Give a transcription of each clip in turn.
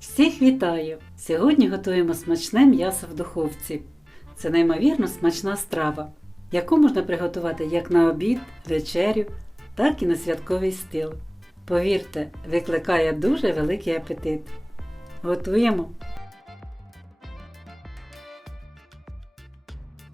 Всіх вітаю! Сьогодні готуємо смачне м'ясо в духовці. Це неймовірно смачна страва, яку можна приготувати як на обід, вечерю, так і на святковий стіл. Повірте, викликає дуже великий апетит. Готуємо.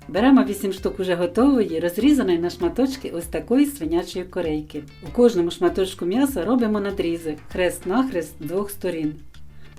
Беремо 8 штук уже готової, розрізаної на шматочки ось такої свинячої корейки. У кожному шматочку м'яса робимо надрізи хрест-нахрест двох сторін.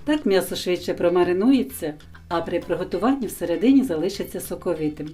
Так м'ясо швидше промаринується, а при приготуванні всередині залишиться соковитим.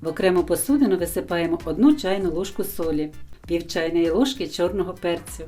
В окрему посудину висипаємо 1 чайну ложку солі, пів чайної ложки чорного перцю,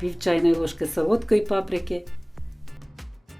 пів чайної ложки солодкої паприки,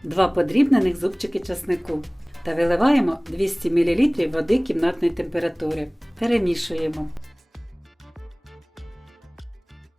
2 подрібнених зубчики часнику та виливаємо 200 мл води кімнатної температури. Перемішуємо.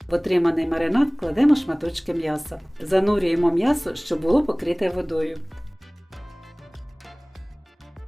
В отриманий маринад кладемо шматочки м'яса. Занурюємо м'ясо, щоб було покрите водою.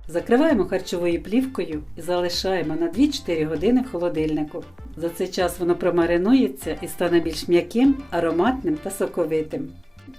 Закриваємо харчовою плівкою і залишаємо на 2-4 години в холодильнику. За цей час воно промаринується і стане більш м'яким, ароматним та соковитим.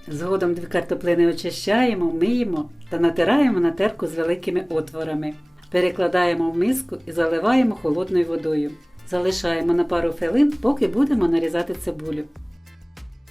Згодом дві картоплини очищаємо, миємо та натираємо на терку з великими отворами. Перекладаємо в миску і заливаємо холодною водою. Залишаємо на пару хвилин, поки будемо нарізати цибулю.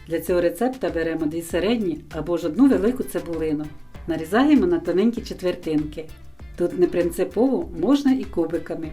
Для цього рецепта беремо дві середні або ж одну велику цибулину. Нарізаємо на тоненькі четвертинки. Тут не принципово можна і кубиками.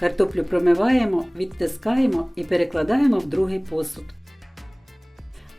Картоплю промиваємо, відтискаємо і перекладаємо в другий посуд.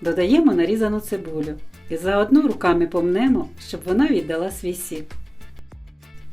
Додаємо нарізану цибулю і заодно руками помнемо, щоб вона віддала свій сік.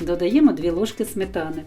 Додаємо 2 ложки сметани.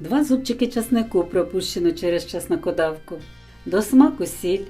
Два зубчики часнику пропущено через чеснокодавку. До смаку сіль,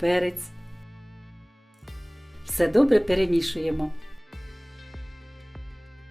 перець. Все добре перемішуємо.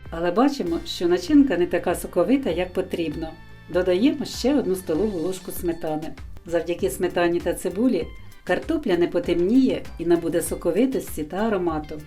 Але бачимо, що начинка не така соковита, як потрібно. Додаємо ще одну столову ложку сметани. Завдяки сметані та цибулі картопля не потемніє і набуде соковитості та аромату.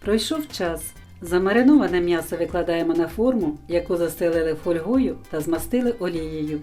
Пройшов час. Замариноване м'ясо викладаємо на форму, яку застелили фольгою та змастили олією.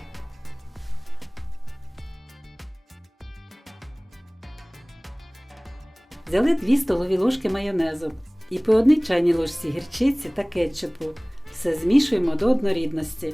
Взяли 2 столові ложки майонезу і по одній чайній ложці гірчиці та кетчупу. Все змішуємо до однорідності.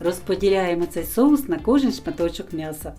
Розподіляємо цей соус на кожен шматочок м'яса.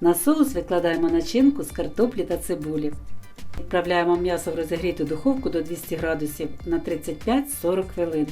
На соус викладаємо начинку з картоплі та цибулі. Відправляємо м'ясо в розігріту духовку до 200 градусів на 35-40 хвилин.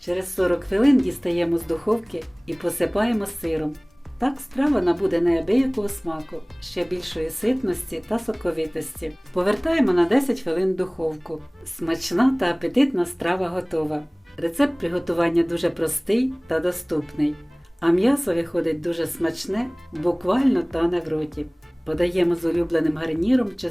Через 40 хвилин дістаємо з духовки і посипаємо сиром. Так страва набуде неабиякого смаку, ще більшої ситності та соковитості. Повертаємо на 10 хвилин духовку. Смачна та апетитна страва готова. Рецепт приготування дуже простий та доступний. А м'ясо виходить дуже смачне, буквально тане в роті. Подаємо з улюбленим гарніром чи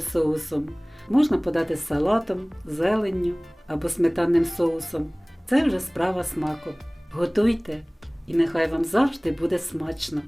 соусом. Можна подати з салатом, зеленню або сметанним соусом. Це вже справа смаку. Готуйте і нехай вам завжди буде смачно.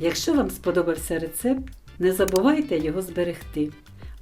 Якщо вам сподобався рецепт, не забувайте його зберегти.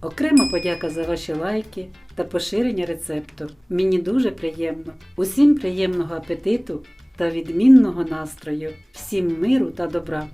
Окрема подяка за ваші лайки та поширення рецепту. Мені дуже приємно. Усім приємного апетиту та відмінного настрою, всім миру та добра!